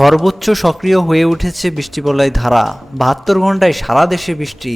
সর্বোচ্চ সক্রিয় হয়ে উঠেছে বৃষ্টিবলয় ধারা। বাহাত্তর ঘন্টায় সারা দেশে বৃষ্টি।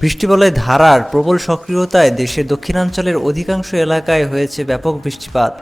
বৃষ্টিবলয় ধারার প্রবল সক্রিয়তায় দেশের দক্ষিণাঞ্চলের অধিকাংশ এলাকায় হয়েছে ব্যাপক বৃষ্টিপাত।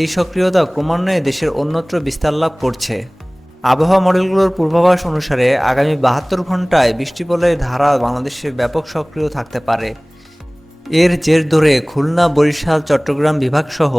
এই সক্রিয়তা ক্রমান্বয়ে দেশের অন্যত্র বিস্তার লাভ করছে। আবহাওয়া মডেলগুলোর পূর্বাভাস অনুসারে আগামী বাহাত্তর ঘন্টায় বৃষ্টিবলয়ের ধারা বাংলাদেশে ব্যাপক সক্রিয় থাকতে পারে। এর জের ধরে খুলনা, বরিশাল, চট্টগ্রাম বিভাগসহ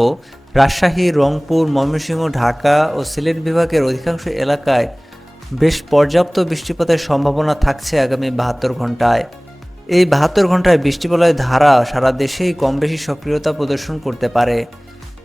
রাজশাহী, রংপুর, ময়মনসিংহ, ঢাকা ও সিলেট বিভাগের অধিকাংশ এলাকায় বেশ পর্যাপ্ত বৃষ্টিপাতের সম্ভাবনা থাকছে আগামী বাহাত্তর ঘন্টায়। এই বাহাত্তর ঘন্টায় বৃষ্টিবলয় ধারা সারা দেশেই কম বেশি সক্রিয়তা প্রদর্শন করতে পারে।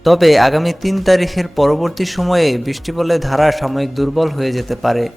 তবে আগামী তিন তারিখের পরবর্তী সময়ে বৃষ্টিবলয় ধারা সাময়িক দুর্বল হয়ে যেতে পারে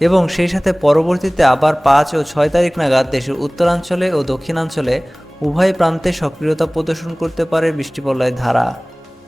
এবং সেই সাথে পরবর্তীতে আবার পাঁচ ও ছয় তারিখ নাগাদ দেশের উত্তরাঞ্চলে ও দক্ষিণাঞ্চলে উভয় প্রান্তে সক্রিয়তা প্রদর্শন করতে পারে বৃষ্টিবলয় ধারা।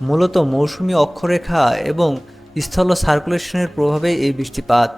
মূলত মৌসুমি অক্ষরেখা এবং স্থল সার্কুলেশনের প্রভাবেই এই বৃষ্টিপাত।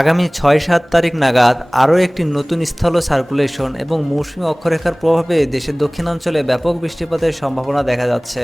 আগামী ছয় সাত তারিখ নাগাদ আরও একটি নতুন স্থল সার্কুলেশন এবং মৌসুমী অক্ষরেখার প্রভাবে দেশের দক্ষিণাঞ্চলে ব্যাপক বৃষ্টিপাতের সম্ভাবনা দেখা যাচ্ছে।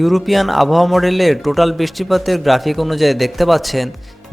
ইউরোপিয়ান আবহাওয়া মডেলের টোটাল বৃষ্টিপাতের গ্রাফিক অনুযায়ী দেখতে পাচ্ছেন,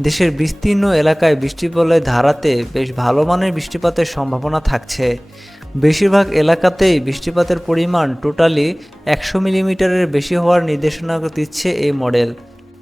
দেশের বিস্তীর্ণ এলাকায় বৃষ্টিবলয় ধারাতে বেশ ভালো মানের বৃষ্টিপাতের সম্ভাবনা থাকছে। বেশিরভাগ এলাকাতেই বৃষ্টিপাতের পরিমাণ টোটালি একশো মিলিমিটারের বেশি হওয়ার নির্দেশনা দিচ্ছে এই মডেল।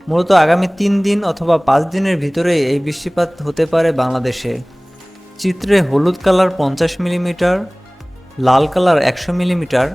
মূলত আগামী তিন দিন অথবা পাঁচ দিনের ভিতরে এই বৃষ্টিপাত হতে পারে বাংলাদেশে। চিত্রে হলুদ কালার পঞ্চাশ মিলিমিটার, লাল কালার একশো মিলিমিটার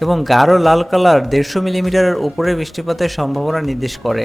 এবং গাঢ় লাল কালার দেড়শো মিলিমিটারের উপরে বৃষ্টিপাতের সম্ভাবনা নির্দেশ করে।